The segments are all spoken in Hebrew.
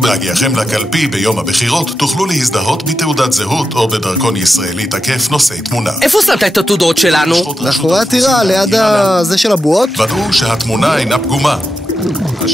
בהגיעכם לקלפי ביום הבחירות תוכלו להזדהות בתעודת זהות או בדרכון ישראלי תקף נושאי תמונה. איפה שמת את התעודות שלנו? מאחורי הטירה, ליד הזה של הבועות? ודאו שהתמונה אינה פגומה.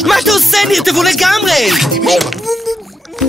מה אתה עושה? נרטבו לגמרי!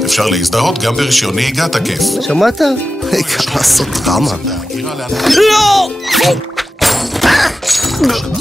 אפשר להזדהות גם ברישיון נהיגה תקף. שמעת? לעשות דרמה. לא!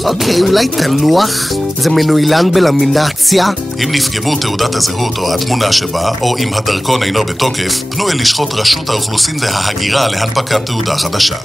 אוקיי, אולי תנוח? זה מנוילן בלמינציה? אם נפגמו תעודת הזהות או התמונה שבה, או אם הדרכון אינו בתוקף, פנו אל לשכות רשות האוכלוסין וההגירה להנפקת תעודה חדשה.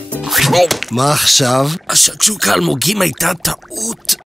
מה עכשיו? השקשוקה אלמוגים הייתה טעות.